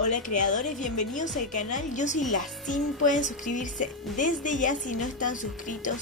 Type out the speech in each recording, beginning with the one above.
Hola creadores, bienvenidos al canal, yo soy la Sim, pueden suscribirse desde ya si no están suscritos.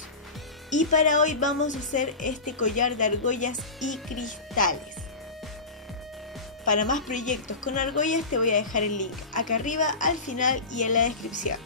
Y para hoy vamos a hacer este collar de argollas y cristales. Para más proyectos con argollas te voy a dejar el link acá arriba, al final y en la descripción.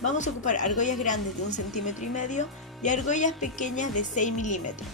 Vamos a ocupar argollas grandes de un centímetro y medio y argollas pequeñas de 6 milímetros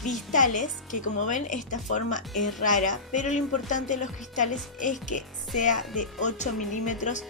cristales, que como ven esta forma es rara, pero lo importante de los cristales es que sea de 8 milímetros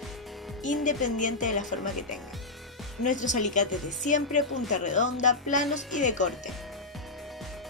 independiente de la forma que tenga. Nuestros alicates de siempre, punta redonda, planos y de corte.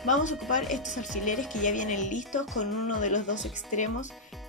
Vamos a ocupar estos alfileres que ya vienen listos con uno de los dos extremos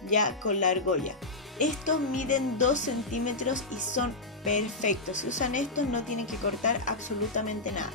ya con la argolla. Estos miden 2 centímetros y son perfectos. Si usan estos no tienen que cortar absolutamente nada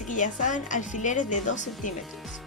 así que ya saben, alfileres de 2 centímetros.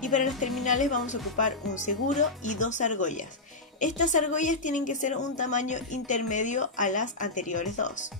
Y para los terminales vamos a ocupar un seguro y dos argollas. Estas argollas tienen que ser un tamaño intermedio a las anteriores dos.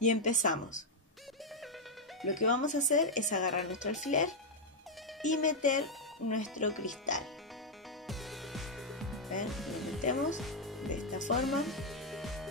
Y empezamos. Lo que vamos a hacer es agarrar nuestro alfiler y meter nuestro cristal. Lo metemos de esta forma.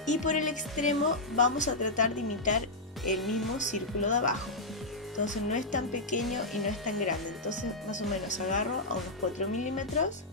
Y por el extremo vamos a tratar de imitar el mismo círculo de abajo. Entonces no es tan pequeño y no es tan grande. Entonces más o menos agarro a unos 4 milímetros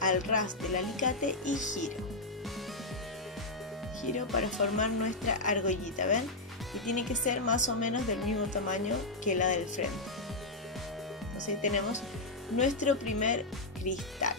al ras del alicate y giro. Giro para formar nuestra argollita, ¿ven? Y tiene que ser más o menos del mismo tamaño que la del frente. Entonces tenemos nuestro primer cristal.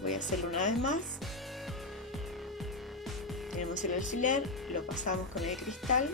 Voy a hacerlo una vez más. Tenemos el alfiler, lo pasamos con el cristal.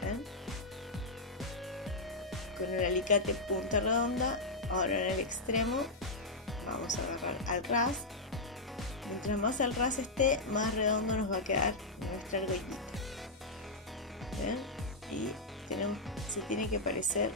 ¿ven? Con el alicate punta redonda ahora en el extremo vamos a agarrar al ras. Mientras más al ras esté más redondo nos va a quedar nuestra argollita y tenemos, se tiene que parecer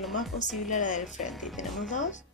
lo más posible a la del frente. Y tenemos dos.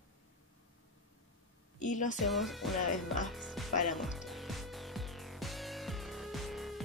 Y lo hacemos una vez más para mostrar.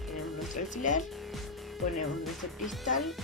Tenemos nuestro alfiler ponemos nuestro cristal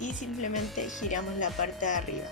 y simplemente giramos la parte de arriba.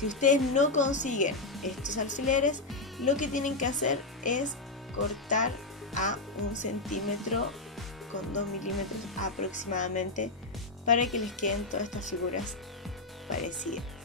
Si ustedes no consiguen estos alfileres, lo que tienen que hacer es cortar a un centímetro con 2 milímetros aproximadamente para que les queden todas estas figuras parecidas.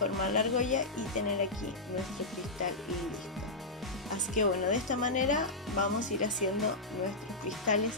Formar la argolla y tener aquí nuestro cristal listo. Así que bueno, de esta manera vamos a ir haciendo nuestros cristales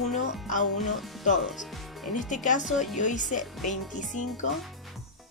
uno a uno todos. En este caso yo hice 25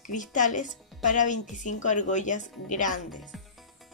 cristales para 25 argollas grandes.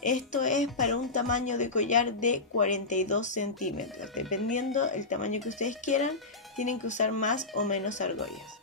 Esto es para un tamaño de collar de 42 centímetros. Dependiendo el tamaño que ustedes quieran, tienen que usar más o menos argollas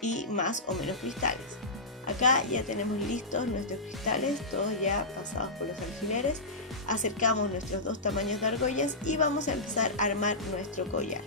y más o menos cristales. Acá ya tenemos listos nuestros cristales, todos ya pasados por los alfileres. Acercamos nuestros dos tamaños de argollas y vamos a empezar a armar nuestro collar.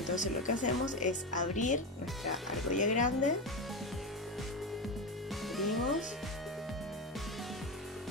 Entonces lo que hacemos es abrir nuestra argolla grande, abrimos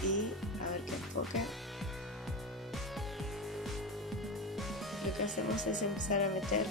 y a ver que enfoque. Lo que hacemos es empezar a meter.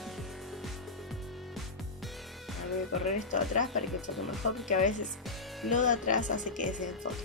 Correr esto atrás para que enfoque mejor porque a veces lo de atrás hace que desenfoque.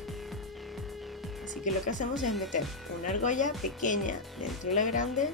Así que lo que hacemos es meter una argolla pequeña dentro de la grande.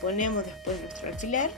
Ponemos después nuestro alfiler,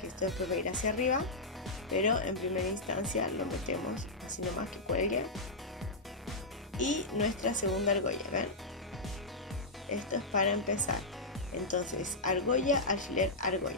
que esto después va a ir hacia arriba, pero en primera instancia lo metemos así nomás que cuelgue y nuestra segunda argolla, ¿ven? Esto es para empezar. Entonces, argolla, alfiler, argolla.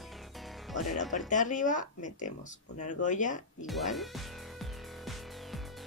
Ahora en la parte de arriba metemos una argolla igual.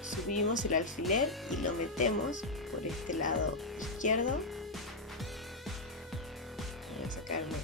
Subimos el alfiler y lo metemos por este lado izquierdo. Voy a sacarme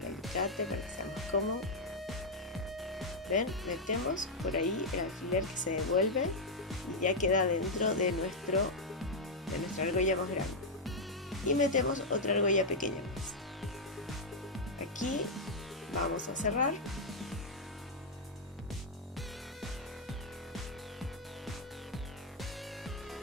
el alicate para que sea más cómodo. ¿Ven? Metemos por ahí el alfiler que se devuelve y ya queda dentro de nuestro de nuestra argolla más grande. y metemos otra argolla pequeña más. Aquí vamos a cerrar.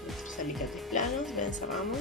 Nuestros alicates planos, ven, cerramos.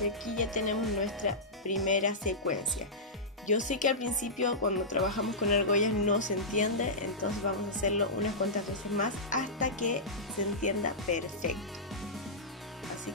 Y aquí ya tenemos nuestra primera secuencia. Yo sé que al principio cuando trabajamos con argollas no se entiende, entonces vamos a hacerlo unas cuantas veces más hasta que se entienda perfecto.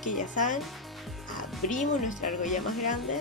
Que ya saben, abrimos nuestra argolla más grande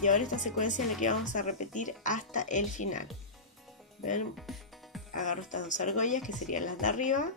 y ahora esta secuencia es la que vamos a repetir hasta el final. Ven, agarro estas dos argollas que serían las de arriba.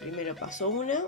Primero paso una,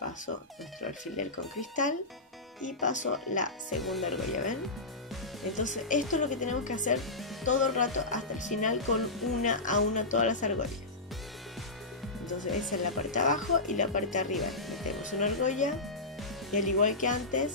paso nuestro alfiler con cristal y paso la segunda argolla, ¿ven? Entonces esto es lo que tenemos que hacer todo el rato hasta el final con una a una todas las argollas. Entonces esa es la parte abajo y la parte arriba. Metemos una argolla y al igual que antes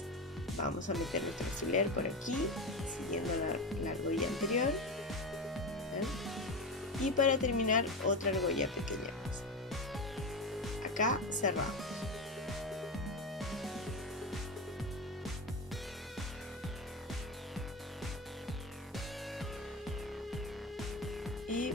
vamos a meter nuestro alfiler por aquí siguiendo la, argolla anterior. Y para terminar otra argolla pequeña más. Acá cerramos.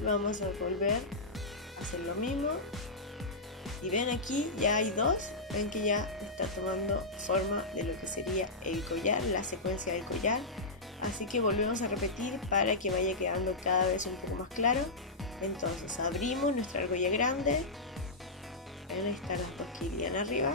vamos a volver a hacer lo mismo y ven aquí ya hay dos ven que ya está tomando forma de lo que sería el collar la secuencia del collar. Así que volvemos a repetir para que vaya quedando cada vez un poco más claro. Entonces abrimos nuestra argolla grande. Ven están las dos que irían arriba.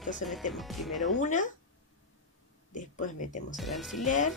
Entonces metemos primero una después metemos el alfiler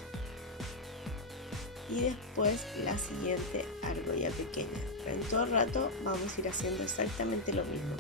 y después la siguiente argolla pequeña. en todo el rato vamos a ir haciendo exactamente lo mismo.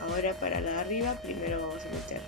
Ahora para la de arriba primero vamos a meter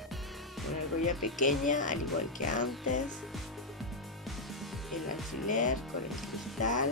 una argolla pequeña al igual que antes. El alfiler con el cristal.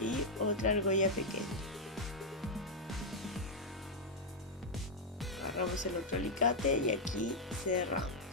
Y otra argolla pequeña. Agarramos el otro alicate y aquí cerramos.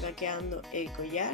Quedando el collar.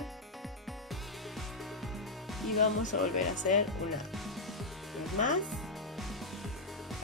Y vamos a volver a hacer una más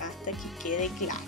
hasta que quede claro.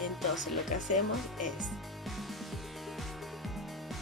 Entonces lo que hacemos es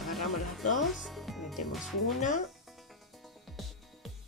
agarramos las dos metemos una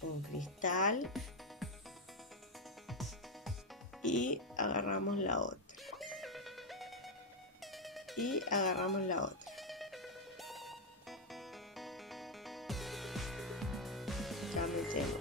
un cristal y agarramos la otra. Y agarramos la otra metemos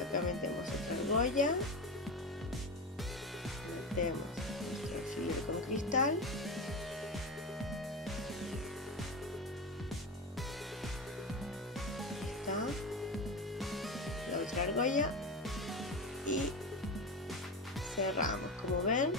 acá metemos otra argolla metemos nuestro alfiler con cristal. Está. La otra argolla y cerramos. Como ven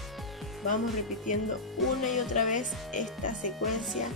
vamos repitiendo una y otra vez esta secuencia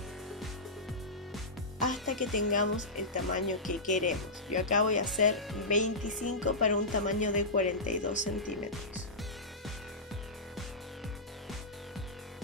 hasta que tengamos el tamaño que queremos. Yo acá voy a hacer 25 para un tamaño de 42 centímetros.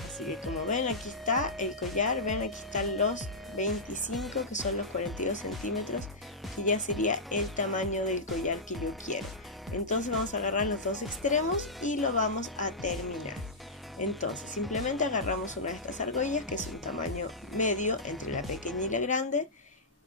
Así que como ven aquí está el collar, ven aquí están los 25 que son los 42 centímetros que ya sería el tamaño del collar que yo quiero. Entonces vamos a agarrar los dos extremos y lo vamos a terminar. Entonces simplemente agarramos una de estas argollas que es un tamaño medio entre la pequeña y la grande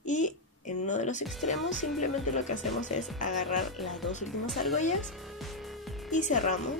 y en uno de los extremos simplemente lo que hacemos es agarrar las dos últimas argollas y cerramos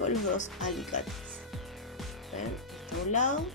con los dos alicates. ¿Ven? De un lado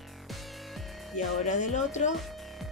y ahora del otro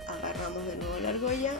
agarramos de nuevo la argolla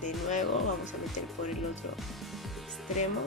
de nuevo vamos a meter por el otro extremo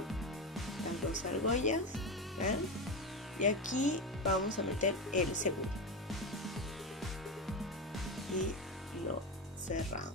las dos argollas. Y aquí vamos a meter el segundo. Y lo cerramos.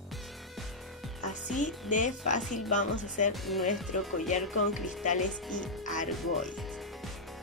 Así de fácil vamos a hacer nuestro collar con cristales y argollas.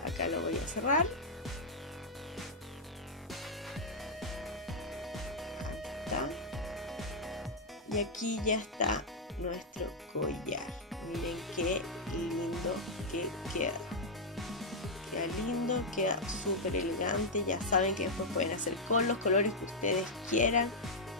Acá lo voy a cerrar. Y aquí ya está nuestro collar. Miren qué lindo que queda. Lindo, queda súper elegante. Ya saben que después pueden hacer con los colores que ustedes quieran.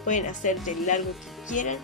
Pueden hacer del largo que quieran.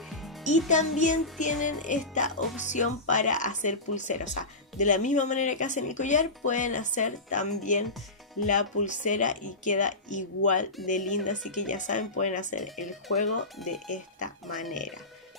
Y también tienen esta opción para hacer pulseras. O sea, de la misma manera que hacen el collar, pueden hacer también la pulsera y queda igual de linda. Así que ya saben, pueden hacer el juego de esta manera.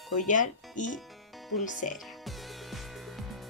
Collar y pulsera.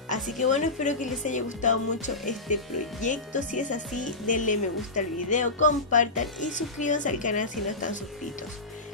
Así que bueno, espero que les haya gustado mucho este proyecto. Si es así, denle me gusta al video, compartan y suscríbanse al canal si no están suscritos.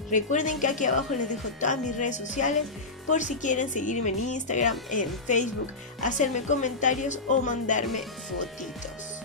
Recuerden que aquí abajo les dejo todas mis redes sociales por si quieren seguirme en Instagram, en Facebook, hacerme comentarios o mandarme fotitos.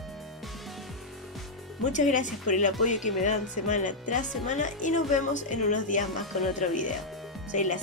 Muchas gracias por el apoyo que me dan semana tras semana y nos vemos en unos días más con otro video. Soy la